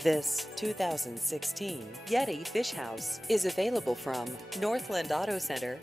This 2016 Yeti Fish House is available from Northland Auto Center.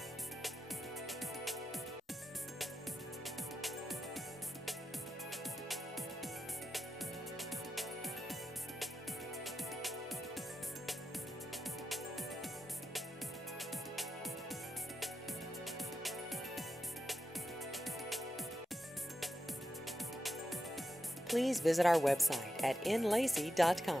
Please visit our website at nlacy.com.